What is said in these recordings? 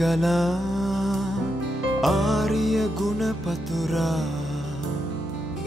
ගලා ආරිය ගුණපතුරා.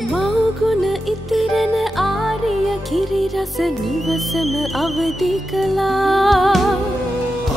මවගුණ ඉතිරෙන ආරිය කිරිරස නිවසම අවදි කළා.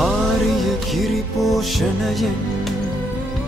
ආරිය කිරිපෝෂණයෙන්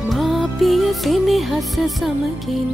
මාපිය සෙනෙහස සමකින්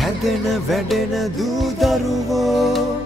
හැදෙන වැඩෙන දූදරුවෝ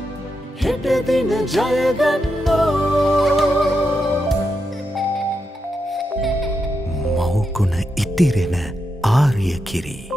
හෙටදින ජයගන්නෝ මවකුණ ඉතිරෙන ආරිය කිරී.